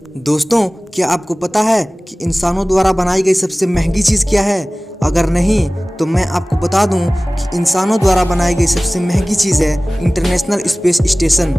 दोस्तों, क्या आपको पता है कि इंसानों द्वारा बनाई गई सबसे महँगी चीज़ क्या है? अगर नहीं तो मैं आपको बता दूँ कि इंसानों द्वारा बनाई गई सबसे महँगी चीज़ है इंटरनेशनल स्पेस स्टेशन।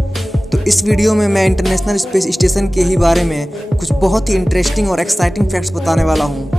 तो इस वीडियो में मैं इंटरनेशनल स्पेस स्टेशन के ही बारे में कुछ बहुत ही इंटरेस्टिंग और एक्साइटिंग फैक्ट्स बताने वाला हूँ।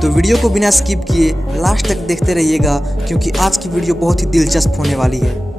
तो वीडियो को बिना स्किप किए लास्ट तक देखते रहिएगा, क्योंकि आज की वीडियो बहुत ही दिलचस्प होने वाली है।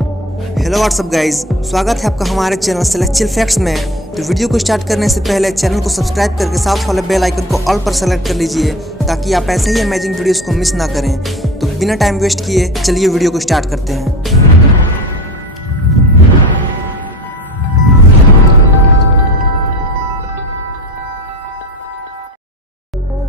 हेलो व्हाट्सअप गाइज़ स्वागत है आपका हमारे चैनल सेलेक्चुअल फैक्ट्स में। तो वीडियो को स्टार्ट करने से पहले चैनल को सब्सक्राइब करके साथ वाले बेल आइकन को ऑल पर सेलेक्ट कर लीजिए, ताकि आप ऐसे ही अमेजिंग वीडियोस को मिस ना करें। तो बिना टाइम वेस्ट किए, चलिए वीडियो को स्टार्ट करते हैं।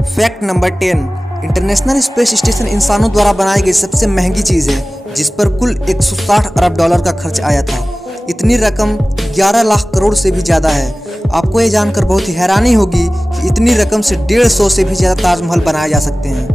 Fact number ten International Space Station इंसानों द्वारा बनाई गई सबसे महँगी चीज़ है। जिस पर कुल 160 अरब डॉलर का खर्च आया था। इतनी रकम 11 लाख करोड़ से भी ज़्यादा है। आपको ये जानकर बहुत ही हैरानी होगी कि इतनी रकम से डेढ़ सौ से भी ज़्यादा ताजमहल बनाए जा सकते हैं।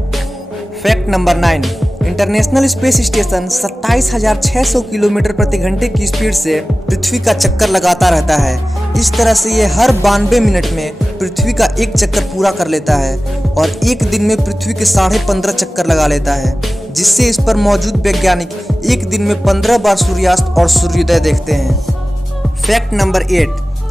Fact number nine International Space Station 27,600 kilometre प्रति घंटे की स्पीड से पृथ्वी का चक्कर लगाता रहता है। इस तरह से ये हर बानवे मिनट में पृथ्वी का एक चक्कर पूरा कर लेता है और एक दिन में पृथ्वी के साढ़े पंद्रह चक्कर लगा लेता है। जिससे इस पर मौजूद वैज्ञानिक एक दिन में पंद्रह बार सूर्यास्त और सूर्योदय देखते हैं। Fact number eight,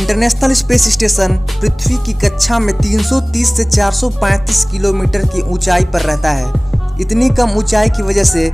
International Space Station पृथ्वी की कक्षा में 330 से 435 किलोमीटर की ऊंचाई पर रहता है। इतनी कम ऊंचाई की वजह से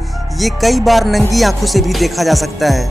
ये कई बार नंगी आँखों से भी देखा जा सकता है।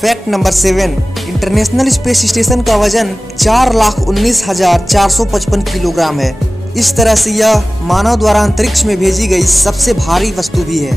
Fact number seven, International Space Station का वज़न चार लाख उन्नीस हज़ार चार सौ पचपन किलोग्राम है। इस तरह से यह मानव द्वारा अंतरिक्ष में भेजी गई सबसे भारी वस्तु भी है।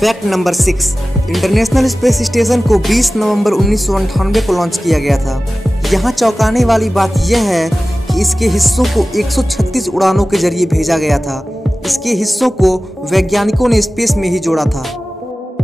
Fact number six International Space Station को 20 नवंबर उन्नीस को लॉन्च किया गया था। यहाँ चौंकाने वाली बात यह है कि इसके हिस्सों को 136 उड़ानों के ज़रिए भेजा गया था। इसके हिस्सों को वैज्ञानिकों ने स्पेस में ही जोड़ा था।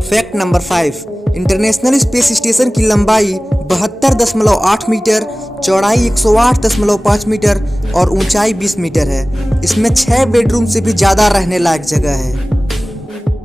Fact number five, International Space Station की लंबाई बहत्तर दशमलव आठ मीटर, चौड़ाई एक सौ आठ दशमलव पाँच मीटर और ऊंचाई बीस मीटर है। इसमें छः बेडरूम से भी ज़्यादा रहने लायक जगह है।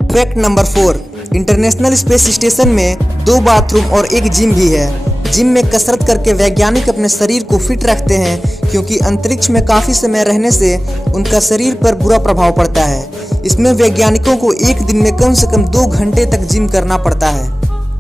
Fact number four, International Space Station में दो बाथरूम और एक जिम भी है। जिम में कसरत करके वैज्ञानिक अपने शरीर को फिट रखते हैं, क्योंकि अंतरिक्ष में काफ़ी समय रहने से उनका शरीर पर बुरा प्रभाव पड़ता है। इसमें वैज्ञानिकों को एक दिन में कम से कम दो घंटे तक जिम करना पड़ता है।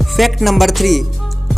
फैक्ट नंबर थ्री,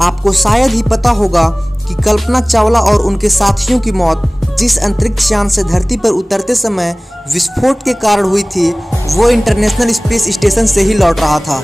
आपको शायद ही पता होगा कि कल्पना चावला और उनके साथियों की मौत जिस अंतरिक्ष यान से धरती पर उतरते समय विस्फोट के कारण हुई थी, वो इंटरनेशनल स्पेस स्टेशन से ही लौट रहा था।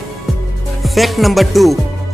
फैक्ट नंबर टू,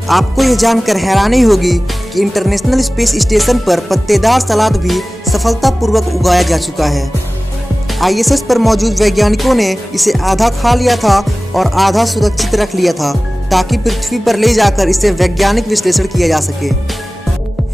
आपको यह जानकर हैरानी होगी कि इंटरनेशनल स्पेस स्टेशन पर पत्तेदार सलाद भी सफलतापूर्वक उगाया जा चुका है। आईएसएस पर मौजूद वैज्ञानिकों ने इसे आधा खा लिया था और आधा सुरक्षित रख लिया था, ताकि पृथ्वी पर ले जाकर इसे वैज्ञानिक विश्लेषण किया जा सके।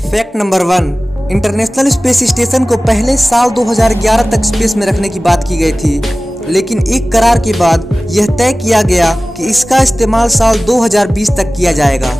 Fact number one, International Space Station को पहले साल 2011 तक स्पेस में रखने की बात की गई थी, लेकिन एक करार के बाद यह तय किया गया कि इसका इस्तेमाल साल 2020 तक किया जाएगा।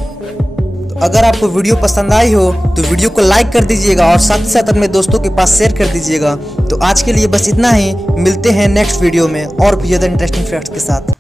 अगर आपको वीडियो पसंद आई हो तो वीडियो को लाइक कर दीजिएगा और साथ ही साथ अपने दोस्तों के पास शेयर कर दीजिएगा। तो आज के लिए बस इतना ही। मिलते हैं नेक्स्ट वीडियो में और भी ज़्यादा इंटरेस्टिंग फैक्ट्स के साथ।